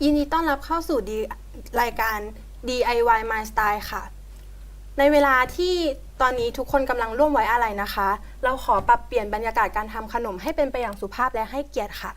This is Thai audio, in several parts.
สวัสดีค่ะยินดีต้อนรับเข้าสู่ดีรายการ DIY My Style ค่ะ ในเวลาที่ตอนนี้ทุกคนกำลังร่วมไว้อะไรนะคะ เราขอปรับเปลี่ยนบรรยากาศการทำขนมให้เป็นไปอย่างสุภาพและให้เกียรติค่ะ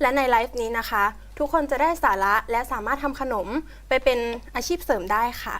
และในไลฟ์นี้นะคะ ทุกคนจะได้สาระและสามารถทำขนมไปเป็นอาชีพเสริมได้ค่ะ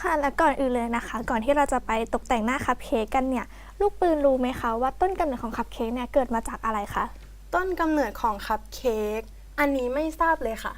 ค่ะและก่อนอื่นเลยนะคะ ก่อนที่เราจะไปตกแต่งหน้าคัพเค้กกันเนี่ยลูกปืนรู้ไหมคะว่าต้นกำเนิดของคัพเค้กเนี่ยเกิดมาจากอะไรคะต้นกำเนิดของคัพเค้ก อันนี้ไม่ทราบเลยค่ะ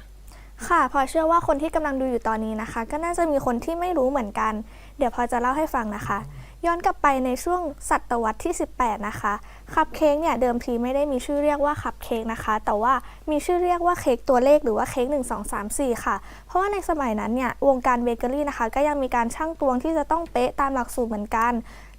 ค่ะพอเชื่อว่าคนที่กำลังดูอยู่ตอนนี้นะคะ ก็น่าจะมีคนที่ไม่รู้เหมือนกัน เดี๋ยวพอจะเล่าให้ฟังนะคะ ย้อนกลับไปในช่วงศตวรรษที่ 18 นะคะ คัพเค้กเนี่ยเดิมทีไม่ได้มีชื่อเรียกว่าคัพเค้กนะคะ แต่ว่ามีชื่อเรียกว่าเค้กตัวเลขหรือว่าเค้ก1 2 3 4 ค่ะ เพราะว่าในสมัยนั้นเนี่ยวงการเบเกอรี่นะคะ ก็ยังมีการชั่งตวงที่จะต้องเป๊ะตามหลักสูตรเหมือนกัน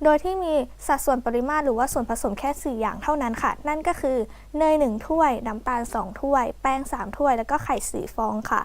โดยที่มีสัดส่วนปริมาตรหรือว่าส่วนผสมแค่ 4 อย่างเท่านั้นค่ะ นั่นก็คือเนย 1 ถ้วย น้ำตาล 2 ถ้วย แป้ง 3 ถ้วย แล้วก็ไข่4ฟองค่ะ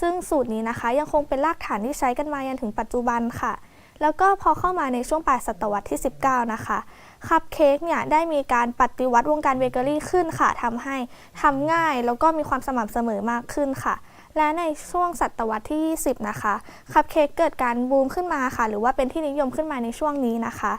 ซึ่งสูตรนี้นะคะยังคงเป็นรากฐานที่ใช้กันมายันถึงปัจจุบันค่ะแล้วก็พอเข้ามาในช่วงปลายศตวรรษที่ 19 นะคะ คัพเค้กเนี่ยได้มีการปฏิวัติวงการเบเกอรี่ขึ้นค่ะทำให้ทำง่ายแล้วก็มีความสม่ำเสมอมากขึ้นค่ะ และในช่วงศตวรรษที่ 20 นะคะ คัพเค้กเกิดการบูมขึ้นมาค่ะ หรือว่าเป็นที่นิยมขึ้นมาในช่วงนี้นะคะ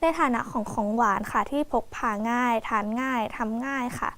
ในฐานะของของหวานค่ะที่พกพาง่าย ทานง่ายทำง่ายค่ะ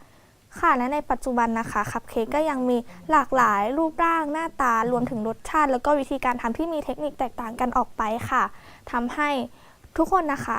ค่ะและในปัจจุบันนะคะคัพเค้กก็ยังมีหลากหลายรูปร่างหน้าตารวมถึงรสชาติ แล้วก็วิธีการทำที่มีเทคนิคแตกต่างกันออกไปค่ะทำให้ทุกคนนะคะ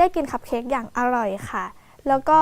ได้กินคัพเค้กอย่างอร่อยค่ะ แล้วก็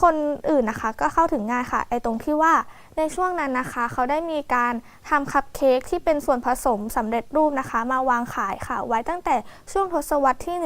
คนอื่นนะคะก็เข้าถึงง่ายค่ะ ไอตรงที่ว่าในช่วงนั้นนะคะ เขาได้มีการทำคัพเค้กที่เป็นส่วนผสมสำเร็จรูปนะคะ มาวางขายค่ะ ไว้ตั้งแต่ช่วงทศวรรษที่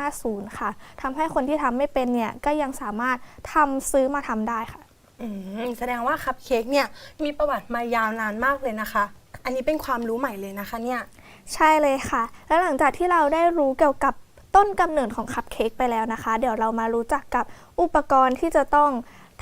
1950 ค่ะทำให้คนที่ทำไม่เป็นเนี่ย ก็ยังสามารถทำซื้อมาทำได้ค่ะอืมแสดงว่าคัพเค้กเนี่ยมีประวัติมายาวนานมากเลยนะคะ อันนี้เป็นความรู้ใหม่เลยนะคะเนี่ยใช่เลยค่ะ แล้วหลังจากที่เราได้รู้เกี่ยวกับ ต้นกำเนิดของคัพเค้กไปแล้วนะคะ เดี๋ยวเรามารู้จักกับอุปกรณ์ที่จะต้อง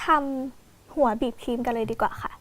ทำหัวบีบครีมกันเลยดีกว่าค่ะ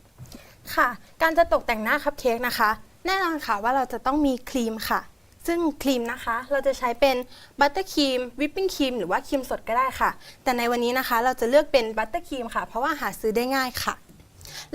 ค่ะ การจะตกแต่งหน้าคัพเค้กนะคะ แน่นอนค่ะว่าเราจะต้องมีครีมค่ะ ซึ่งครีมนะคะ เราจะใช้เป็นบัตเตอร์ครีมวิปปิ้งครีมหรือว่าครีมสดก็ได้ค่ะ แต่ในวันนี้นะคะเราจะเลือกเป็นบัตเตอร์ครีมค่ะ เพราะว่าหาซื้อได้ง่ายค่ะ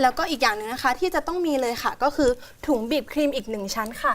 แล้วก็อีกอย่างหนึ่งนะคะที่จะต้องมีเลยค่ะ ก็คือถุงบีบครีมอีกหนึ่งชั้นค่ะ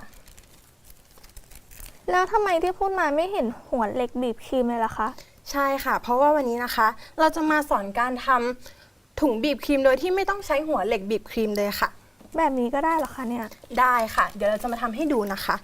แล้วทำไมที่พูดมาไม่เห็นหัวเหล็กบีบครีมเลยล่ะคะ ใช่ค่ะ เพราะว่าวันนี้นะคะ เราจะมาสอนการทำถุงบีบครีมโดยที่ไม่ต้องใช้หัวเหล็กบีบครีมเลยค่ะ แบบนี้ก็ได้เหรอคะเนี่ย ได้ค่ะ เดี๋ยวเราจะมาทำให้ดูนะคะ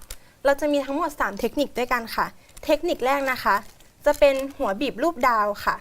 เราจะมีทั้งหมด 3 เทคนิคด้วยกันค่ะ เทคนิคแรกนะคะ จะเป็นหัวบีบรูปดาวค่ะ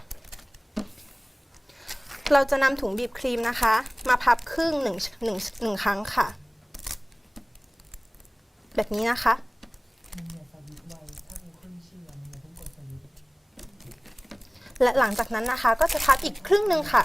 เราจะนำถุงบีบครีมนะคะ มาพับครึ่งหนึ่งหนึ่งหนึ่งครั้งค่ะ แบบนี้นะคะ และหลังจากนั้นนะคะก็จะพับอีกครึ่งหนึ่งค่ะ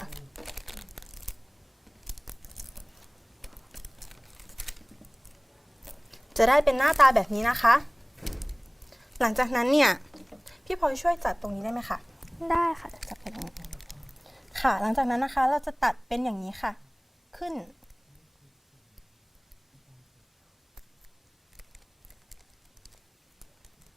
จะได้เป็นหน้าตาแบบนี้นะคะ หลังจากนั้นเนี่ยพี่พลอยช่วยจัดตรงนี้ได้ไหมคะได้ค่ะจะเป็นอย่างนี้ค่ะ หลังจากนั้นนะคะเราจะตัดเป็นอย่างนี้ค่ะ ขึ้น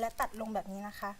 และตัดลงแบบนี้นะคะ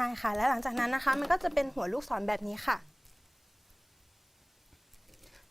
ช่ค่ะ และหลังจากนั้นนะคะ มันก็จะเป็นหัวลูกศรแบบนี้ค่ะ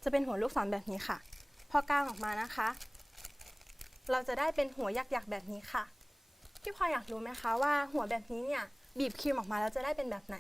จะเป็นหัวลูกศรแบบนี้ค่ะ พอกางออกมานะคะ เราจะได้เป็นหัวยักษ์ๆแบบนี้ค่ะ พี่พลอยอยากรู้ไหมคะว่าหัวแบบนี้เนี่ยบีบครีมออกมาแล้วจะได้เป็นแบบไหน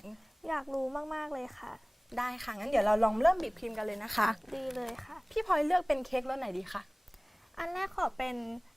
อยากรู้มาก ๆ เลยค่ะ ได้ค่ะ งั้นเดี๋ยวเราลองเริ่มบีบครีมกันเลยนะคะ ดีเลยค่ะ พี่พลอยเลือกเป็นเค้กรสไหนดีคะ อันแรกขอเป็น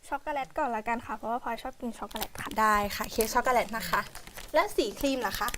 ช็อกโกแลตก่อนละกันค่ะ เพราะว่าพลอยชอบกินช็อกโกแลตค่ะ ได้ค่ะ เค้กช็อกโกแลตนะคะ และสีครีมล่ะคะ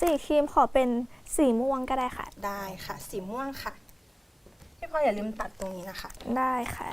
สีครีมขอเป็นสีม่วงก็ได้ค่ะ ได้ค่ะ สีม่วงค่ะ พี่พลอยอย่าลืมตัดตรงนี้นะคะ ได้ค่ะ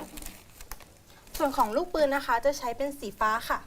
ส่วนของลูกปืนนะคะ จะใช้เป็นสีฟ้าค่ะ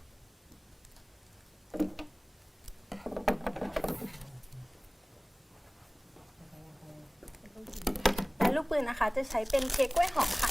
และลูกปืนนะคะ จะใช้เป็นเค้กกล้วยหอมค่ะ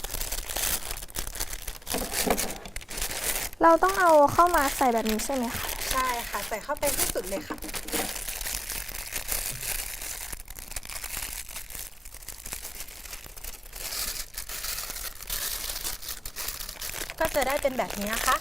เราต้องเอาเข้ามาใส่แบบนี้ใช่ไหมคะ ใส่เข้าไปให้สุดเลยค่ะก็จะได้เป็นแบบนี้นะคะ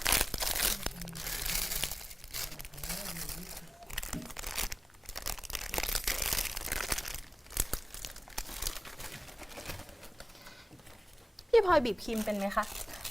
พี่พลอยบีบครีมเป็นไหมคะ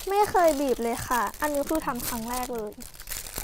ไม่เคยบีบเลยค่ะ อันนี้คือทำครั้งแรกเลย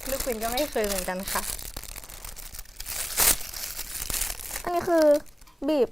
ลูกปืนก็ไม่เคยเหมือนกันค่ะ อันนี้คือบีบ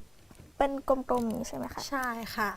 เป็นกลมๆอย่างนี้ใช่ไหมคะใช่ค่ะ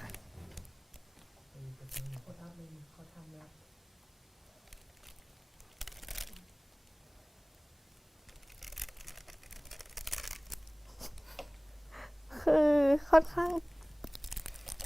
คือค่อนข้าง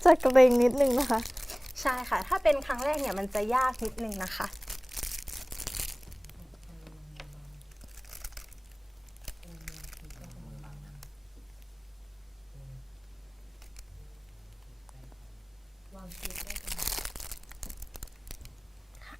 จะเกรงนิดนึงนะคะ ใช่ค่ะ ถ้าเป็นครั้งแรกเนี่ยมันจะยากนิดนึงนะคะ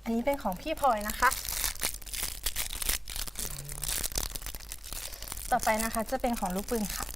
อันนี้เป็นของพี่พลอยนะคะ ต่อไปนะคะจะเป็นของลูกปืนค่ะ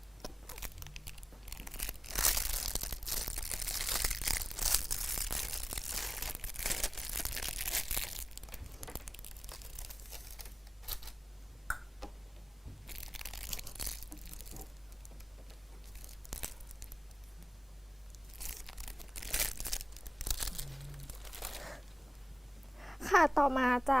ค่ะ ต่อมาจะ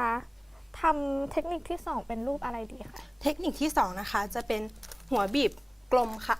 ทำเทคนิคที่ 2 เป็นรูปอะไรดีคะเทคนิคที่2นะคะ จะเป็นหัวบีบกลมค่ะ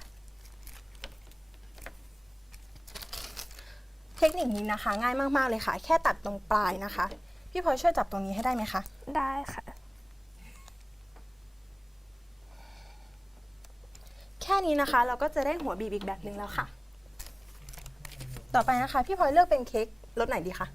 เทคนิคนี้นะคะ ง่ายมาก ๆ เลยค่ะ แค่ตัดตรงปลายนะคะ พี่พลอยช่วยจับตรงนี้ให้ได้ไหมคะ ได้ค่ะ แค่นี้นะคะ เราก็จะได้หัวบีบอีกแบบหนึ่งแล้วค่ะ ต่อไปนะคะ พี่พลอยเลือกเป็นเค้กรสไหนดีคะ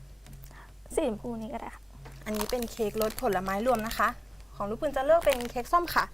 สีชมพูนี้ก็ได้ค่ะ อันนี้เป็นเค้กรสผลไม้รวมนะคะ ของลูกปืนจะเลือกเป็นเค้กส้มค่ะ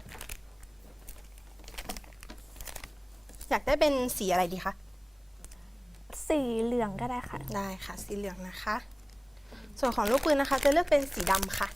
อยากได้เป็นสีอะไรดีคะสีเหลืองก็ได้ค่ะ ได้ค่ะ สีเหลืองนะคะ ส่วนของลูกปืนนะคะ จะเลือกเป็นสีดำค่ะ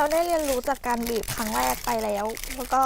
เราได้เรียนรู้จากการบีบครั้งแรกไปแล้ว แล้วก็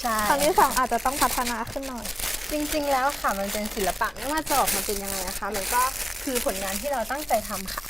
ใช่ครั้งที่สองอาจจะต้องพัฒนาขึ้นหน่อย จริงๆแล้วค่ะมันเป็นศิลปะไม่ว่าจะออกมาเป็นยังไงนะคะ มันก็คือผลงานที่เราตั้งใจทำค่ะ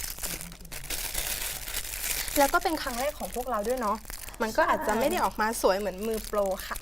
แล้วก็เป็นครั้งแรกของพวกเราด้วยเนาะมันก็อาจจะไม่ได้ออกมาสวยเหมือนมือโปรค่ะ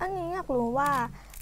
อันนี้อยากรู้ว่า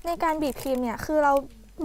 ใน การบีบครีมเนี่ยคือเรา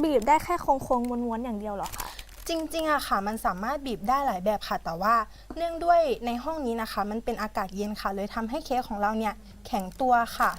บีบได้แค่โค้งๆม้วนๆอย่างเดียวเหรอคะ จริงๆอะค่ะ มันสามารถบีบได้หลายแบบค่ะ แต่ว่าเนื่องด้วยในห้องนี้นะคะ มันเป็นอากาศเย็นค่ะ เลยทำให้เค้กของเราเนี่ยแข็งตัวค่ะ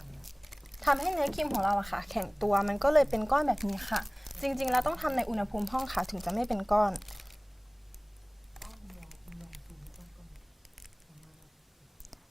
ทำให้เนื้อครีมของเราอะค่ะ แข็งตัวมันก็เลยเป็นก้อนแบบนี้ค่ะ จริงๆแล้วต้องทำในอุณหภูมิห้องค่ะ ถึงจะไม่เป็นก้อน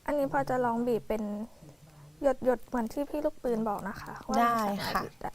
อันนี้พอจะลองบีบเป็น หยดหยดๆเหมือนที่พี่ลูกปืนบอกนะคะว่าได้มันสามารถค่ะบีบได้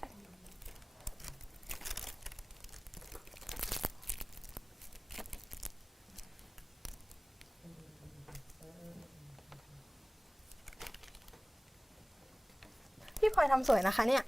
พี่พลอยทำสวยนะคะเนี่ย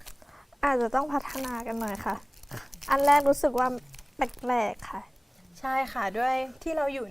อาจจะต้องพัฒนากันหน่อยค่ะ อันแรกรู้สึกว่าแปลกๆค่ะ ใช่ค่ะด้วยที่เราอยู่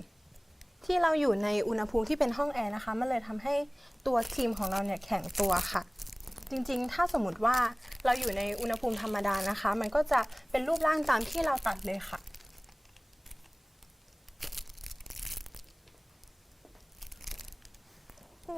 ที่เราอยู่ในอุณหภูมิที่เป็นห้องแอร์นะคะ มันเลยทำให้ตัวครีมของเราเนี่ยแข็งตัวค่ะ จริงๆ ถ้าสมมติว่าเราอยู่ในอุณหภูมิธรรมดานะคะ มันก็จะเป็นรูปร่างตามที่เราตัดเลยค่ะ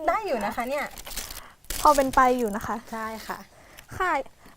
ได้อยู่นะคะเนี่ย พอเป็นไปอยู่นะคะ ใช่ค่ะ ค่ะ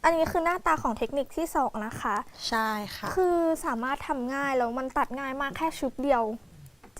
อันนี้คือหน้าตาของเทคนิคที่สองนะคะ ใช่ค่ะ คือสามารถทำง่ายแล้วมันตัดง่ายมากแค่ชุบเดียว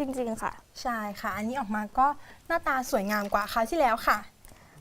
จริง ๆ ค่ะ ใช่ค่ะ อันนี้ออกมาก็หน้าตาสวยงามกว่าคราวที่แล้วค่ะ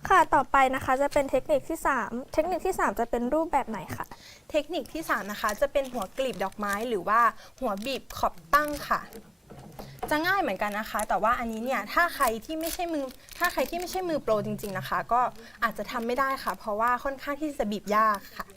ค่ะต่อไปนะคะจะเป็นเทคนิคที่ 3 เทคนิคที่ 3 จะเป็นรูปแบบไหนคะเทคนิคที่ 3 นะคะ จะเป็นหัวกลีบดอกไม้หรือว่าหัวบีบขอบตั้งค่ะ จะง่ายเหมือนกันนะคะ แต่ว่าอันนี้เนี่ยถ้าใครที่ไม่ใช่มือถ้าใครที่ไม่ใช่มือโปรจริง ๆนะคะ ก็อาจจะทำไม่ได้ค่ะ เพราะว่าค่อนข้างที่จะบีบยากค่ะ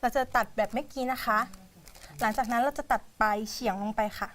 เราจะตัดแบบเมื่อกี้นะคะ หลังจากนั้นเราจะตัดปลายเฉียงลงไปค่ะ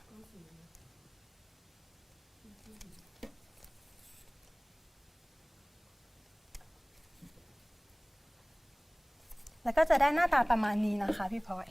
แล้วก็จะได้หน้าตาประมาณนี้นะคะพี่พลอย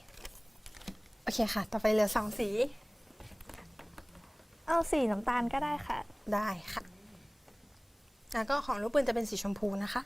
โอเคค่ะ ต่อไปเหลือสองสี เอาสีน้ำตาลก็ได้ค่ะ ได้ค่ะ แล้วก็ของลูกปืนจะเป็นสีชมพูนะคะ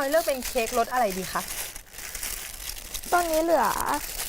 อยเลือกเป็นเค้กรสอะไรดีคะ ตอนนี้เหลือ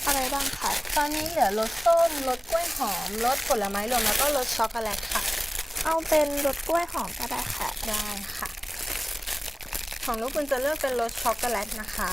อะไรบ้างคะตอนนี้เหลือรสส้มรสกล้วยหอมรสผลไม้รวมแล้วก็รสช็อกโกแลตค่ะ เอาเป็นรสกล้วยหอมก็ได้ค่ะ ได้ค่ะ ของลูกคุณจะเลือกเป็นรสช็อกโกแลตนะคะ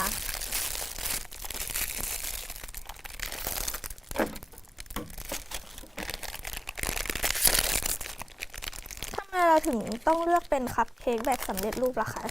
ทำไมเราถึงต้องเลือกเป็นคัพเค้กแบบสำเร็จรูปล่ะคะ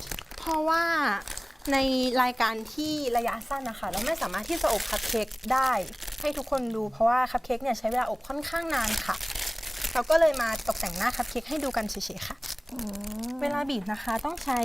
เพราะว่าในรายการที่ระยะสั้นนะคะเราไม่สามารถที่จะอบคัพเค้กได้ให้ทุกคนดูเพราะว่าคัพเค้กเนี่ยใช้เวลาอบค่อนข้างนานค่ะ เราก็เลยมาตกแต่งหน้าคัพเค้กให้ดูกันเฉยๆค่ะอืมเวลาบีบนะคะต้องใช้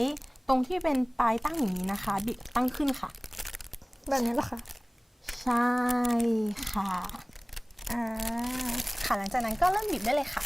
ตรงที่เป็นปลายตั้งอย่างนี้นะคะบีบตั้งขึ้นค่ะ แบบนี้เหรอคะใช่ค่ะอ่าค่ะหลังจากนั้นก็เริ่มบีบได้เลยค่ะ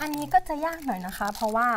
อันนี้ก็จะยากหน่อยนะคะ เพราะว่า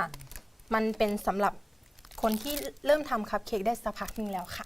มันเป็นสำหรับคนที่เริ่มทำคัพเค้กได้สักพักหนึงแล้วค่ะ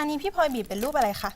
อันนี้พี่พลอยบีบเป็นรูปอะไรคะ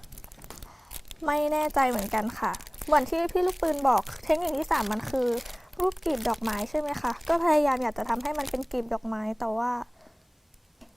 ไม่แน่ใจเหมือนกันค่ะเหมือนที่พี่ลูกปืนบอก เทคนิคที่สามมันคือ รูปกลีบดอกไม้ใช่ไหมคะ ก็พยายามอยากจะทำให้มันเป็นกลีบดอกไม้แต่ว่า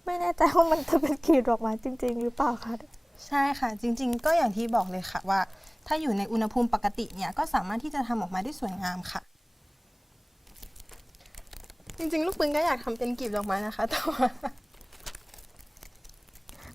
ไม่แน่ใจว่ามันจะเป็นกลีบดอกไม้จริง ๆ หรือเปล่าคะใช่ค่ะ จริงๆ ก็อย่างที่บอกเลยค่ะว่า ถ้าอยู่ในอุณหภูมิปกติเนี่ยก็สามารถที่จะทำออกมาได้สวยงามค่ะ จริงๆ ลูกปืนก็อยากทำเป็นกลีบดอกไม้นะคะ แต่ว่า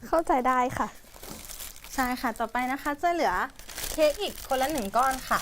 เข้าใจได้ค่ะ ใช่ค่ะ ต่อไปนะคะจะเหลือเค้กอีกคนละหนึ่งก้อนค่ะ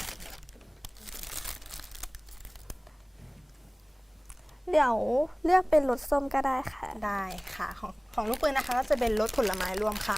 เดี๋ยวเลือกเป็นรสส้มก็ได้ค่ะ ได้ค่ะ ของของลูกปืนนะคะก็จะเป็นรสผลไม้รวมค่ะ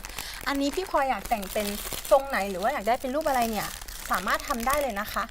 อันนี้พี่พลอยอยากแต่งเป็นทรงไหนหรือว่าอยากได้เป็นรูปอะไรเนี่ย สามารถทำได้เลยนะคะ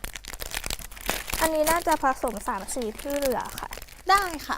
อันนี้น่าจะผสมสามสีที่เหลือค่ะ ได้ค่ะ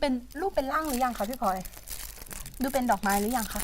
เป็นรูปเป็นร่างหรือยังคะพี่พลอย ดูเป็นดอกไม้หรือยังคะ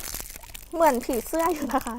เหมือนผีเสื้ออยู่นะคะ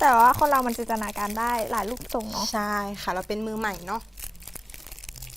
แต่ว่าคนเรามันจินตนาการได้หลายรูปทรงเนาะ ใช่ค่ะ เราเป็นมือใหม่เนาะ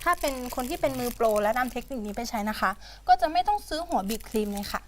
ถ้าเป็นคนที่เป็นมือโปรและนำเทคนิคนี้ไปใช้นะคะ ก็จะไม่ต้องซื้อหัวบีบครีมเลยค่ะ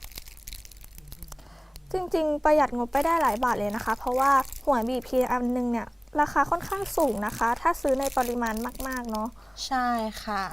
จริงๆ ประหยัดงบไปได้หลายบาทเลยนะคะ เพราะว่าหัวบีพีอันหนึงเนี่ย ราคาค่อนข้างสูงนะคะ ถ้าซื้อในปริมาณมาก ๆ เนาะ ใช่ค่ะ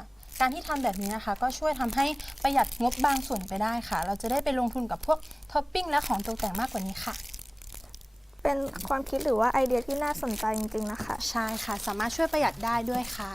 การที่ทำแบบนี้นะคะ ก็ช่วยทำให้ประหยัดงบบางส่วนไปได้ค่ะ เราจะได้ไปลงทุนกับพวกท็อปปิ้งและของตกแต่งมากกว่านี้ค่ะ เป็นความคิดหรือว่าไอเดียที่น่าสนใจจริง ๆ นะคะ ใช่ค่ะ สามารถช่วยประหยัดได้ด้วยค่ะ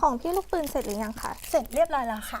ของพี่ลูกปืนเสร็จหรือยังคะ เสร็จเรียบร้อยแล้วค่ะ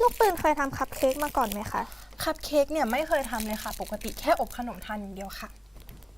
ลูกปืนเคยทำคัพเค้กมาก่อนไหมคะ คัพเค้กเนี่ยไม่เคยทำเลยค่ะ ปกติแค่อบขนมทานอย่างเดียวค่ะ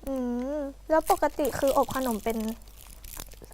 อืมแล้วปกติคืออบขนมเป็น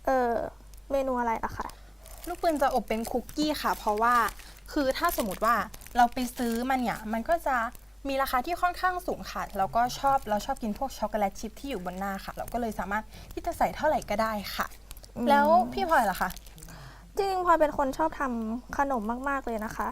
เอ่อเมนูอะไรอะคะลูกปืนจะอบเป็นคุกกี้ค่ะ เพราะว่าคือถ้าสมมติว่าเราไปซื้อมันเนี่ยมันก็จะมีราคาที่ค่อนข้างสูงค่ะ แล้วก็ชอบเราชอบกินพวกช็อกโกแลตชิพที่อยู่บนหน้าค่ะ เราก็เลยสามารถที่จะใส่เท่าไหร่ก็ได้ค่ะอืมแล้วพี่พลอยล่ะคะ จริงๆพลอยเป็นคนชอบทำขนมมาก ๆ เลยนะคะ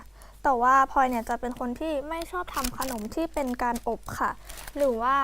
แแต่ว่าพลอยเนี่ยจะเป็นคนที่ไม่ชอบทำขนมที่เป็นการอบค่ะ หรือว่า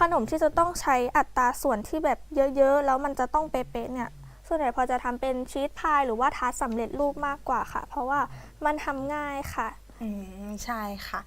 ขนมที่จะต้องใช้อัตราส่วนที่แบบเยอะๆ แล้วมันจะต้องเป๊ะๆเนี่ยส่วนใหญ่พลอยจะทำเป็นชีสพายหรือว่าทาร์ตสำเร็จรูปมากกว่าค่ะ เพราะว่ามันทำง่ายค่ะอืมใช่ค่ะ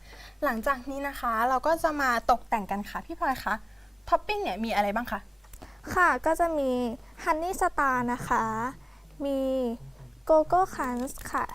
หลังจากนี้นะคะเราก็จะมาตกแต่งกันค่ะพี่พลอยคะท็อปปิ้งเนี่ยมีอะไรบ้างคะค่ะก็จะมีฮันนี่สตาร์นะคะ มีโกโก้คันส์ค่ะ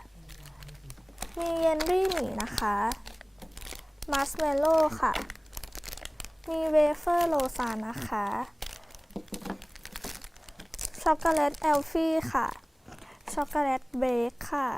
มีเยนรี่หมี่นะคะมัสเมลโล่ค่ะ มีเวเฟอร์โลซานนะคะช็อกโกแลตเอลฟี่ค่ะช็อกโกแลตเบรกค่ะ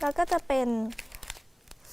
แล้วก็จะเป็น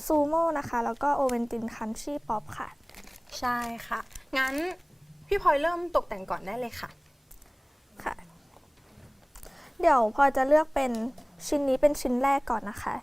ซูโม่นะคะ แล้วก็โอเวนตินคันชี่ป๊อปค่ะ ใช่ค่ะ งั้นพี่พลอยเริ่มตกแต่งก่อนได้เลยค่ะ ค่ะ เดี๋ยวพอจะเลือกเป็นชิ้นนี้เป็นชิ้นแรกก่อนนะคะ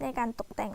ในการตกแต่ง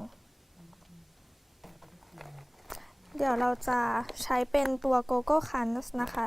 เดี๋ยวเราจะใช้เป็นตัวโกโก้คันส์นะคะ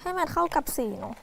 ให้มันเข้ากับสีเนอะ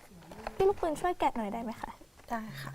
พี่ลูกปืนช่วยแกะหน่อยได้ไหมคะ ได้ค่ะ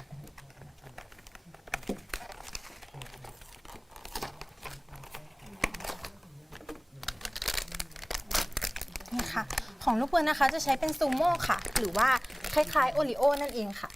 นี่ค่ะ ของลูกปืนนะคะจะใช้เป็นซูโม่ค่ะ หรือว่าคล้ายๆโอริโอนั่นเองค่ะ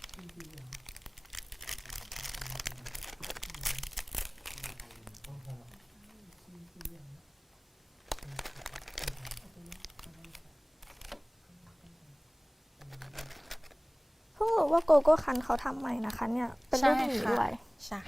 เพิ่งรู้ว่า โกโก้คันเขาทำใหม่นะคะเนี่ยเป็นรูปหมีใช่ค่ะ ด้วย ใช่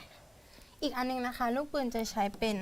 อีกอันนึงนะคะ ลูกปืนจะใช้เป็น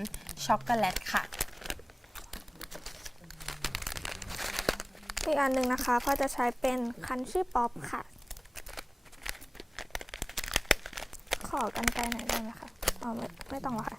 ช็อกโกแลตค่ะ อีกอันหนึ่งนะคะพอจะใช้เป็นคันชี่ป๊อปค่ะ ขอกันไกลหน่อยได้ไหมคะอ๋อไม่ไม่ต้องหรอกค่ะ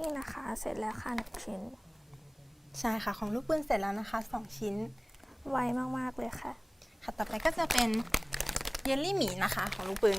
นี่นะคะเสร็จแล้วค่ะหนึ่งชิ้น ใช่ค่ะ ของลูกปืนเสร็จแล้วนะคะ 2 ชิ้น ไวมากๆเลยค่ะ ค่ะต่อไปก็จะเป็นเยลลี่หมีนะคะ ของลูกปืน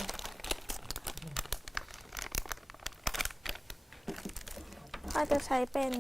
พอจะใช้เป็น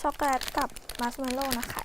ช็อกโกแลตกับมัสเมลโล่นะคะ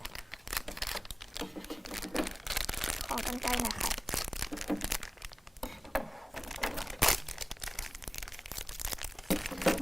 ขอกันไกลหน่อยค่ะ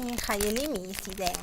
นี่ค่ะเยลลี่หมีสีแดง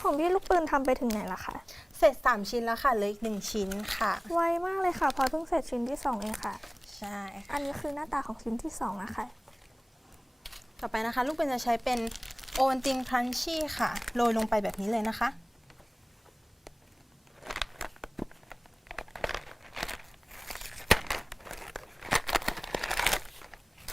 ของพี่ลูกปืนทำไปถึงไหนละคะ เสร็จ 3 ชิ้นแล้วค่ะเหลยอีกหนึ่งชิ้นค่ะ ไวมากเลยค่ะ พอเพิ่งเสร็จชิ้นที่2เองค่ะ ใช่ค่ะอันนี้คือหน้าตาของชิ้นที่2นะคะต่อไปนะคะ ลูกปืนจะใช้เป็นโอวัลตินครันชี่ค่ะโรยลงไปแบบนี้เลยนะคะ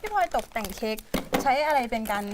พี่พลอยตกแต่งเค้กใช้อะไรเป็นการ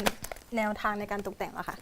แนวทางในการตกแต่งเหรอคะ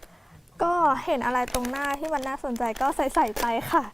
ก็เห็นอะไรตรงหน้าที่มันน่าสนใจก็ใส่ใส่ๆไปค่ะ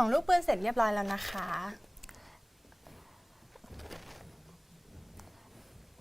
ของลูกปืนเสร็จเรียบร้อยแล้วนะคะ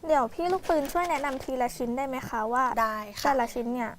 เดี๋ยวพี่ลูกปืนช่วยแนะนำทีละชิ้นได้ไหมคะว่าได้ค่ะ แต่ละชิ้นเนี่ย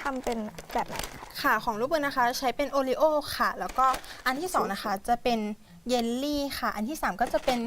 ทำเป็นแบบไหนคะค่ะของลูกปืนนะคะใช้เป็นโอริโอค่ะ แล้วก็อันที่สองนะคะจะเป็นเยลลี่ค่ะ อันที่สามก็จะเป็น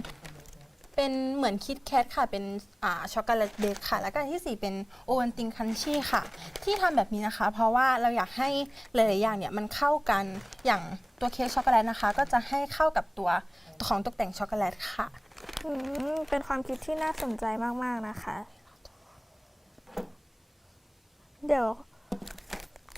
เป็นเหมือนคิดแคทค่ะ เป็นอ่าช็อกโกแลตเบคค่ะ แล้วก็อันที่สี่เป็นโอวัลตินคันชี่ค่ะ ที่ทำแบบนี้นะคะ เพราะว่าเราอยากให้หลายๆอย่างเนี่ยมันเข้ากันอย่าง ตัวเค้กช็อกโกแลตนะคะ ก็จะให้เข้ากับตัวของตกแต่งช็อกโกแลตค่ะ อืมเป็นความคิดที่น่าสนใจมากๆนะคะ เดี๋ยว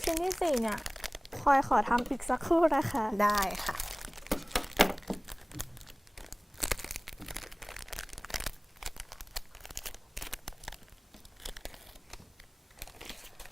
ชิ้นที่สี่เนี่ยพลอยขอทำอีกสักครู่นะคะ ได้ค่ะ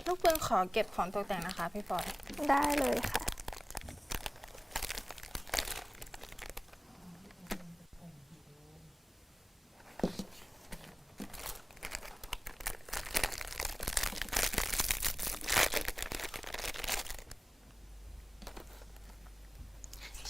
ลูกปืนขอเก็บของตกแต่งนะคะพี่ปอย ได้เลยค่ะ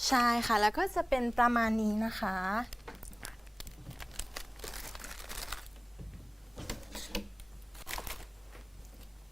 ใช่ค่ะ แล้วก็จะเป็นประมาณนี้นะคะ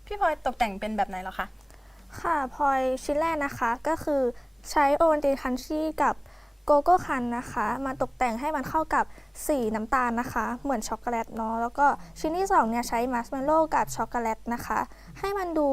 พี่พลอยตกแต่งเป็นแบบไหนเหรอคะ ค่ะพลอยชิ้นแรกนะคะก็คือใช้โอวัติคันชี่กับโกโก้คันนะคะ มาตกแต่งให้มันเข้ากับสีน้ำตาลนะคะ เหมือนช็อกโกแลตเนาะแล้วก็ชิ้นที่2เนี่ยใช้มัสเมลโล่กับช็อกโกแลตนะคะ ให้มันดู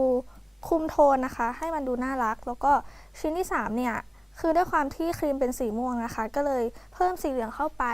คุมโทนนะคะ ให้มันดูน่ารัก แล้วก็ชิ้นที่3เนี่ย คือด้วยความที่ครีมเป็นสีม่วงนะคะ ก็เลยเพิ่มสีเหลืองเข้าไป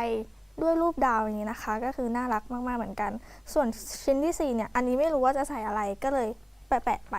ด้วยรูปดาวอย่างนี้นะคะ ก็คือน่ารักมากๆเหมือนกัน ส่วนชิ้นที่สี่เนี่ยอันนี้ไม่รู้ว่าจะใส่อะไรก็เลยแปะๆไป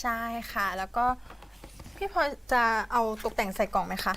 ใช่ค่ะ แล้วก็พี่พลอยจะเอาตกแต่งใส่กล่องไหมคะ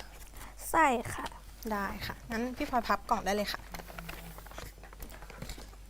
ใส่ค่ะ ได้ค่ะ งั้นพี่พลอยพับกล่องได้เลยค่ะ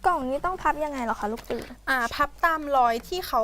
กล่องนี้ต้องพับยังไงเหรอคะลูกปืนอ่า พับตามรอยที่เขา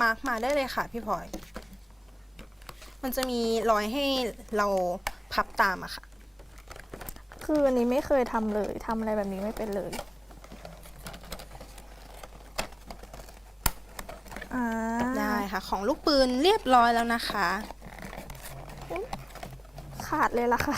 มาร์กมาได้เลยค่ะ พี่พลอย มันจะมีรอยให้เราพับตามอะค่ะ คืออันนี้ไม่เคยทำเลยทำอะไรแบบนี้ไม่เป็นเลย อ่าได้ค่ะ ของลูกปืนเรียบร้อยแล้วนะคะ ขาดเลยล่ะค่ะ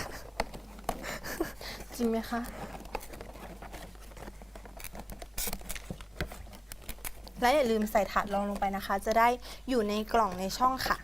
จริงไหมคะ และอย่าลืมใส่ถาดรองลงไปนะคะ จะได้อยู่ในกล่องในช่องค่ะ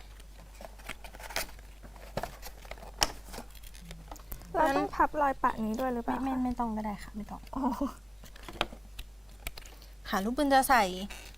เราต้อง พับรอยปะนี้ด้วยหรือเปไม่ล่าไม่คะไม่ต้องก็ได้ค่ะ ไม่ต้อง อ๋อค่ะ ลูกปืนจะใส่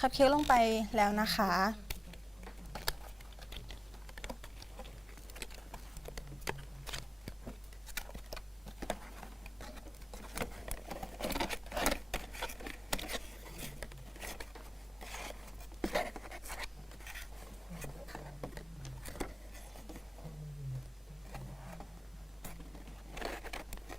คัพเค้กลงไปแล้วนะคะ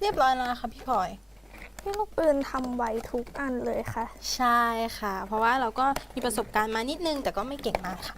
เรียบร้อยแล้วนะคะพี่พลอย พี่ลูกปืนทำไว้ทุกอันเลยค่ะ ใช่ค่ะ เพราะว่าเราก็มีประสบการณ์มานิดนึง แต่ก็ไม่เก่งมากค่ะ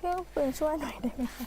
พี่ลูกปืนช่วยหน่อยได้ไหมคะ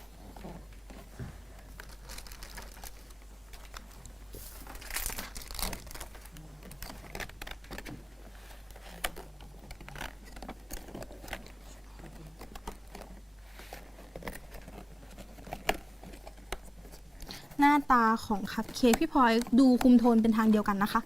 ของคัพเค้กพี่พลอยดูคุมโทนเป็นทางเดียวกันนะคะ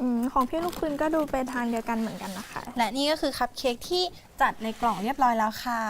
อืมของพี่ลูกปืนก็ดูเป็นทางเดียวกันเหมือนกันนะคะ และนี่ก็คือคัพเค้กที่จัดในกล่องเรียบร้อยแล้วค่ะ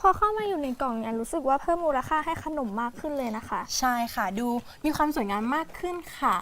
พอเข้ามาอยู่ในกล่องเนี่ยรู้สึกว่าเพิ่มมูลค่าให้ขนมมากขึ้นเลยนะคะ ใช่ค่ะดูมีความสวยงามมากขึ้นค่ะ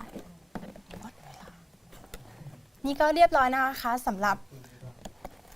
นี่ก็เรียบร้อยนะคะสำหรับ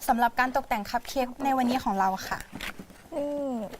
สำหรับการตกแต่งคัพเค้กในวันนี้ของเราค่ะ นี่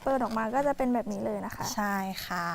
เปิดออกมาก็จะเป็นแบบนี้เลยนะคะ ใช่ค่ะ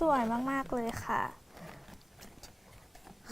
สวยมาก ๆ เลยค่ะ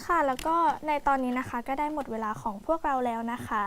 ค่ะแล้วก็ในตอนนี้นะคะก็ได้หมดเวลาของพวกเราแล้วนะคะ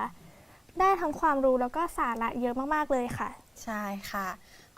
ได้ทั้งความรู้แล้วก็สาระเยอะมาก ๆ เลยค่ะ ใช่ค่ะ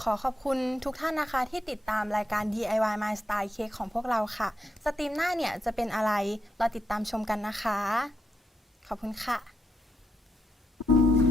ขอขอบคุณทุกท่านนะคะ ที่ติดตามรายการ DIY My Style Cake ของพวกเราค่ะ สตรีมหน้าเนี่ยจะเป็นอะไรเราติดตามชมกันนะคะ ขอบคุณค่ะ